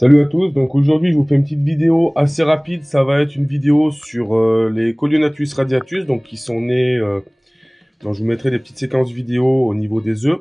Salut à tous, donc aujourd'hui je vous fais une petite vidéo assez rapide, ça va être une vidéo sur euh, les Colionatus radiatus, donc qui sont nés, euh, je vous mettrai des petites séquences vidéo au niveau des œufs.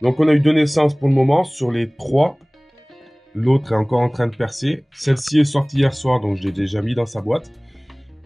Donc on a eu deux naissances pour le moment sur les trois, l'autre est encore en train de percer, celle-ci est sortie hier soir donc je l'ai déjà mis dans sa boîte.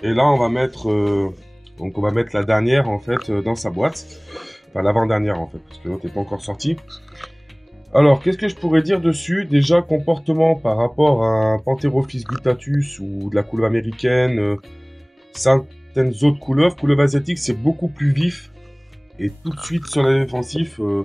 Et là on va mettre, euh, donc on va mettre la dernière en fait dans sa boîte, enfin l'avant-dernière en fait, parce que l'autre n'est pas encore sortie. Alors, qu'est-ce que je pourrais dire dessus? Déjà, comportement par rapport à un Pantherophis gutatus ou de la couleuvre américaine, euh, certaines autres couleuvres. Couleuvre asiatique, c'est beaucoup plus vif et tout de suite sur la défensif, euh,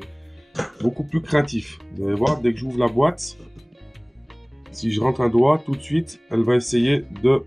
beaucoup plus craintif. Vous allez voir, dès que j'ouvre la boîte, si je rentre un doigt, tout de suite, elle va essayer de...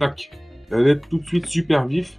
Tac. Elle est tout de suite super vif.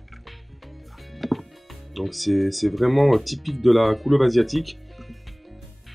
Donc c'est vraiment typique de la couleuvre asiatique.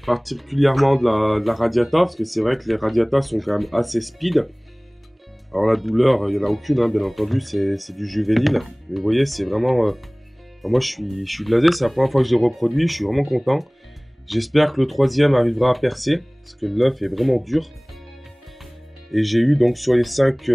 Particulièrement de la, radiata, parce que c'est vrai que les radiatas sont quand même assez speed. Alors la douleur, il n'y en a aucune, hein, bien entendu, c'est du juvénile. Mais vous voyez, c'est vraiment... Euh, moi, je suis, je suis blasé, c'est la première fois que je les reproduis, je suis vraiment content. J'espère que le troisième arrivera à percer, parce que l'œuf est vraiment dur. Et j'ai eu donc sur les 5...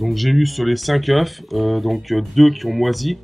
Donc j'ai eu sur les 5 œufs, euh, donc 2 euh, qui ont moisi.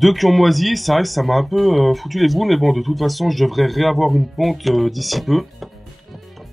2 qui ont moisi, ça reste, ça m'a un peu euh, foutu les boules, mais bon, de toute façon, je devrais réavoir une ponte d'ici peu.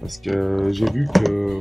Parce que j'ai vu que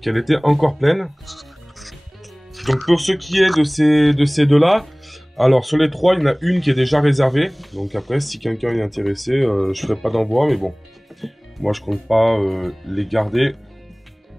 qu'elle était encore pleine. Donc pour ce qui est de ces, de ces deux-là, alors sur les trois, il y en a une qui est déjà réservée. Donc après, si quelqu'un est intéressé, je ferai pas d'envoi, mais bon. Moi, je compte pas les garder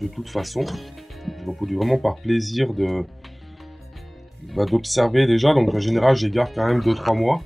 de toute façon. Je reproduis vraiment par plaisir bah, d'observer déjà. Donc en général, garde quand même 2-3 mois.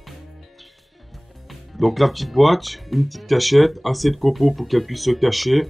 Donc la petite boîte, une petite cachette, assez de copeaux pour qu'elle puisse se cacher.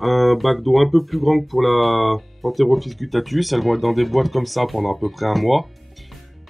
Un bac d'eau un peu plus grand que pour la Pantherophis gutatus. Elles vont être dans des boîtes comme ça pendant à peu près un mois.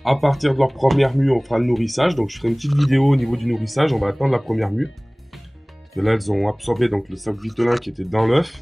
À partir de leur première mue, on fera le nourrissage. Donc je ferai une petite vidéo au niveau du nourrissage. On va attendre la première mue. là, elles ont absorbé donc, le sac vitolin qui était dans l'œuf.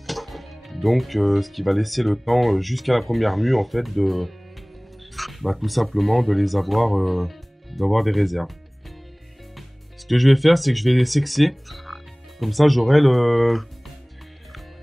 Donc, euh, ce qui va laisser le temps euh, jusqu'à la première mue, en fait, de bah, tout simplement de les avoir, euh, d'avoir des réserves. Ce que je vais faire, c'est que je vais les sexer. Comme ça, j'aurai le...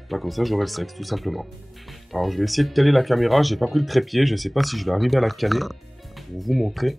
Bah, comme ça, j'aurai le sexe, tout simplement. Alors, je vais essayer de caler la caméra. J'ai pas pris le trépied. Je sais pas si je vais arriver à la caler. Pour vous montrer.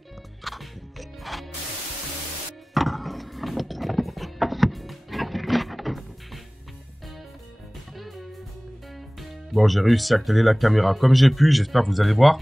Bon, j'ai réussi à caler la caméra comme j'ai pu, j'espère que vous allez voir.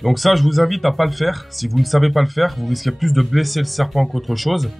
Donc ça, je vous invite à pas le faire. Si vous ne savez pas le faire, vous risquez plus de blesser le serpent qu'autre chose.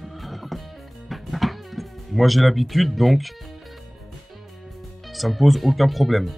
Moi, j'ai l'habitude, donc ça ne pose aucun problème.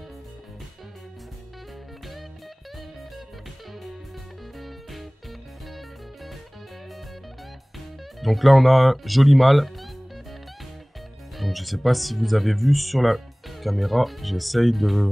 Donc là, on a un joli mâle. Donc je ne sais pas si vous avez vu sur la caméra, j'essaye de...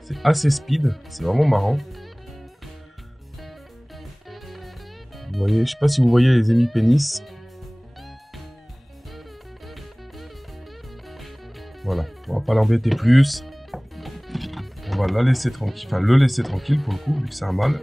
C'est assez speed, c'est vraiment marrant. Vous voyez, je sais pas si vous voyez les hémipénis. Voilà, on va pas l'embêter plus. On va la laisser tranquille, enfin le laisser tranquille pour le coup, vu que c'est un mâle.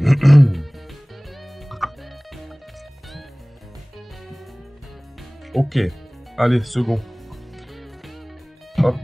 ok. Allez, second. Hop.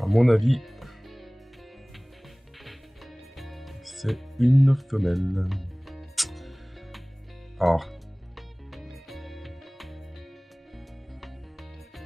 À mon avis, c'est une femelle. Alors.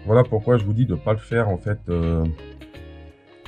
Voilà pourquoi je vous dis de ne pas le faire en fait euh,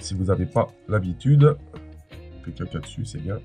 si vous n'avez pas l'habitude caca dessus, c'est bien.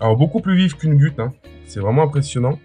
Alors, beaucoup plus vif qu'une goutte, hein. c'est vraiment impressionnant.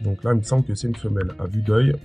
Donc là, il me semble que c'est une femelle. À vue d'œil,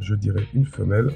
je dirais une femelle.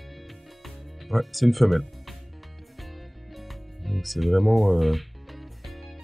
Ouais, c'est une femelle c'est vraiment... Euh,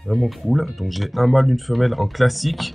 Vraiment cool. Donc j'ai un mâle, une femelle en classique.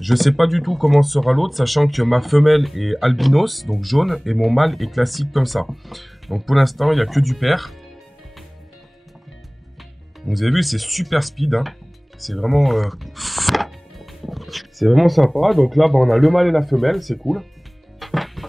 Je sais pas du tout comment sera l'autre, sachant que ma femelle est albinos, donc jaune, et mon mâle est classique comme ça. Donc pour l'instant, il n'y a que du père. Vous avez vu, c'est super speed. Hein. C'est vraiment... Euh, c'est vraiment sympa. Donc là, bah, on a le mâle et la femelle, c'est cool.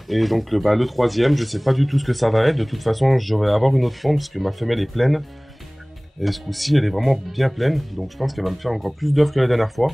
Et donc le, bah, le troisième, je sais pas du tout ce que ça va être. De toute façon, je vais avoir une autre fonte parce que ma femelle est pleine. Et ce coup-ci, elle est vraiment bien pleine. Donc je pense qu'elle va me faire encore plus d'œufs que la dernière fois.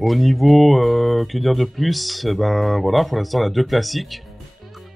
Au niveau, euh, que dire de plus? Eh Ben voilà, pour l'instant, on a deux classiques.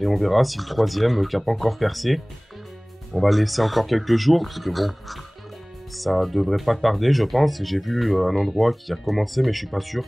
Et on verra si le troisième, euh, qui n'a pas encore percé. On va laisser encore quelques jours, parce que bon, ça devrait pas tarder, je pense. J'ai vu euh, un endroit qui a commencé, mais je suis pas sûr.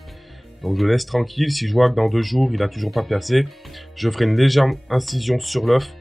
Donc je laisse tranquille. Si je vois que dans deux jours, il a toujours pas percé, je ferai une légère incision sur l'œuf.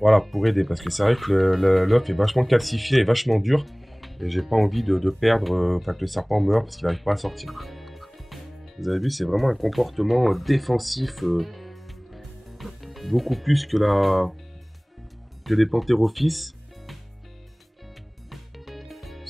Voilà, pour aider. Parce que c'est vrai que l'œuf est vachement calcifié et vachement dur. Et j'ai pas envie de, perdre, euh, enfin que le serpent meure parce qu'il n'arrive pas à sortir. Vous avez vu, c'est vraiment un comportement défensif euh, beaucoup plus que la que les panthérophyses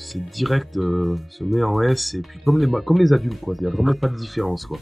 c'est direct, euh, se met en S, et puis comme les, comme les adultes, quoi. Il n'y a vraiment pas de différence, quoi.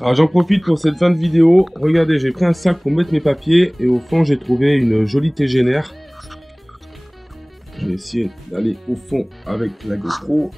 Alors j'en profite pour cette fin de vidéo. Regardez, j'ai pris un sac pour mettre mes papiers et au fond j'ai trouvé une jolie tégénère. Je vais essayer d'aller au fond avec la GoPro.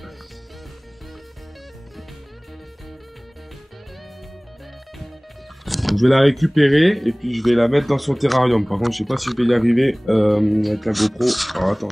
je vais la récupérer et puis je vais la mettre dans son terrarium. Par contre, je sais pas si je vais y arriver euh, avec la GoPro. Alors attends.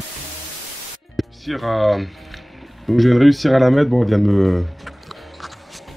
Je viens de réussir à la mettre. Bon, elle vient me,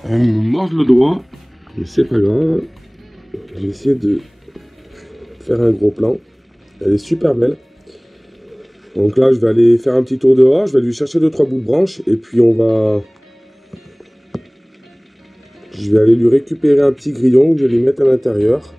elle me mordre le doigt. Mais c'est pas grave. Je vais essayer de faire un gros plan. Elle est super belle. Donc là, je vais aller faire un petit tour dehors. Je vais lui chercher 2 trois bouts de branches. Et puis on va... Je vais aller lui récupérer un petit grillon que je vais lui mettre à l'intérieur.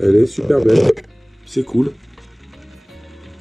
Elle est super belle. C'est cool.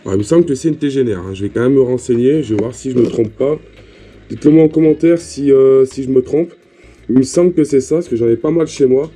il me semble que c'est une tégénère. Hein. Je vais quand même me renseigner. Je vais voir si je me trompe pas. Dites-le moi en commentaire si, euh, si je me trompe. Il me semble que c'est ça, parce que j'en ai pas mal chez moi.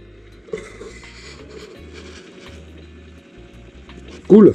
Cool.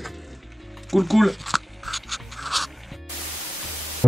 Cool, cool.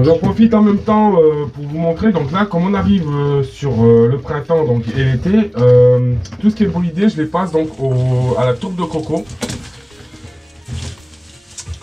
J'en profite en même temps euh, pour vous montrer, donc là, comme on arrive euh, sur euh, le printemps donc, et l'été, tout ce qui est brûlé, je les passe donc à la tourbe de coco.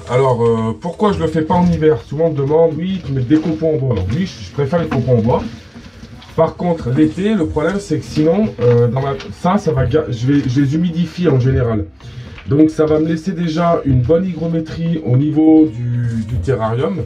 Alors, pourquoi je le fais pas en hiver? Souvent on me demande, oui, tu mets des copeaux en bois. Alors oui, je préfère les copeaux en bois. Par contre, l'été, le problème, c'est que sinon, euh, dans ça, ça va, je, vais, les humidifie en général. Donc, ça va me laisser déjà une bonne hygrométrie au niveau du, terrarium.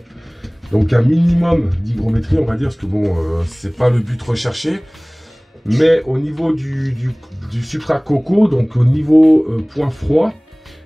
Donc, un minimum d'hygrométrie, on va dire, parce que bon, euh, c'est pas le but recherché. Mais au niveau du, du, supra-coco, donc au niveau euh, point froid,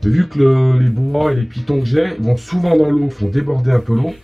vu que les bois et les pitons que j'ai vont souvent dans l'eau, font déborder un peu l'eau,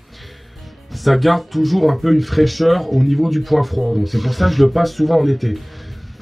ça garde toujours un peu une fraîcheur au niveau du point froid. Donc c'est pour ça que je le passe souvent en été.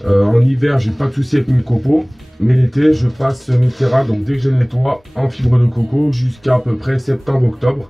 Euh, en hiver, j'ai pas de souci avec mes copeaux. Mais l'été, je passe mes terras, donc dès que je nettoie, en fibre de coco jusqu'à à peu près septembre-octobre,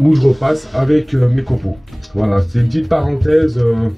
où je repasse avec euh, mes copeaux. Voilà, c'est une petite parenthèse, euh,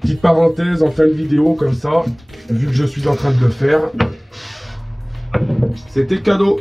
petite parenthèse en fin de vidéo comme ça, vu que je suis en train de le faire. C'était cadeau.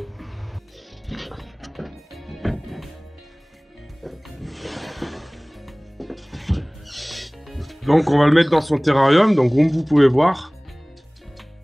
Donc on va le mettre dans son terrarium. Donc comme vous pouvez voir,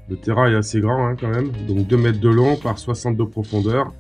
le terrain est assez grand hein, quand même. Donc 2 mètres de long par 60 de profondeur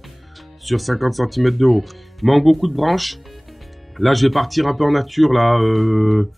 sur 50 cm de haut. Manque beaucoup de branches. Là je vais partir un peu en nature là. Euh,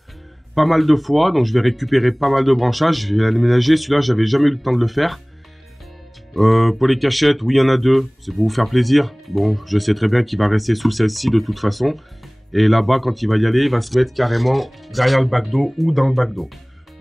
pas mal de fois, donc je vais récupérer pas mal de branchages, je vais l'aménager, celui-là j'avais jamais eu le temps de le faire. Euh, pour les cachettes, oui il y en a deux, c'est pour vous faire plaisir. Bon, je sais très bien qu'il va rester sous celle-ci de toute façon. Et là-bas, quand il va y aller, il va se mettre carrément derrière le bac d'eau ou dans le bac d'eau.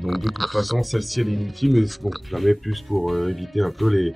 Donc de toute façon, celle-ci elle est inutile, mais bon, je la mets plus pour euh, éviter un peu les,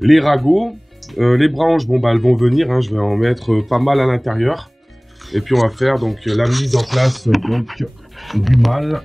les ragots. Euh, les branches, bon bah elles vont venir, hein. je vais en mettre pas mal à l'intérieur. Et puis on va faire donc la mise en place donc du mâle.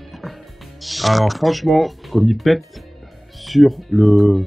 Alors franchement, comme il pète sur le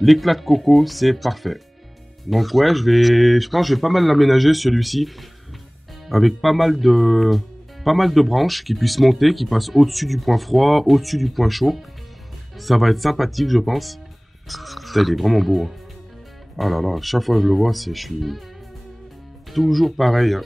l'éclat de coco, c'est parfait. Donc ouais, je vais, je pense, que je vais pas mal l'aménager celui-ci avec pas mal de pas mal de branches qui puissent monter, qui passent au-dessus du point froid, au-dessus du point chaud. Ça va être sympathique, je pense. Putain, il est vraiment beau. Hein. Ah là là, chaque fois que je le vois, c'est je suis toujours pareil. Hein.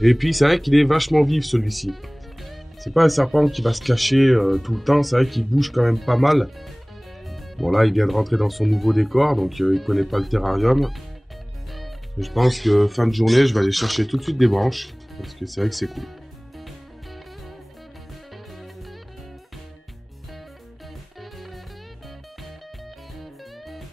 Et puis c'est vrai qu'il est vachement vif celui-ci. C'est pas un serpent qui va se cacher euh, tout le temps, c'est vrai qu'il bouge quand même pas mal. Bon là il vient de rentrer dans son nouveau décor, donc euh, il connaît pas le terrarium. Je pense que fin de journée je vais aller chercher tout de suite des branches, parce que c'est vrai que c'est cool.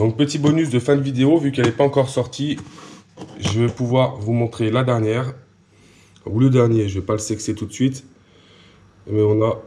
Donc petit bonus de fin de vidéo, vu qu'elle n'est pas encore sortie, je vais pouvoir vous montrer la dernière. Ou le dernier, je ne vais pas le sexer tout de suite. Mais on a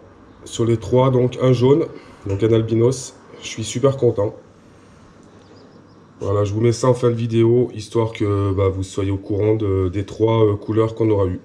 sur les trois, donc un jaune, donc un albinos. Je suis super content. Voilà, je vous mets ça en fin de vidéo, histoire que bah, vous soyez au courant des trois euh, couleurs qu'on aura eues.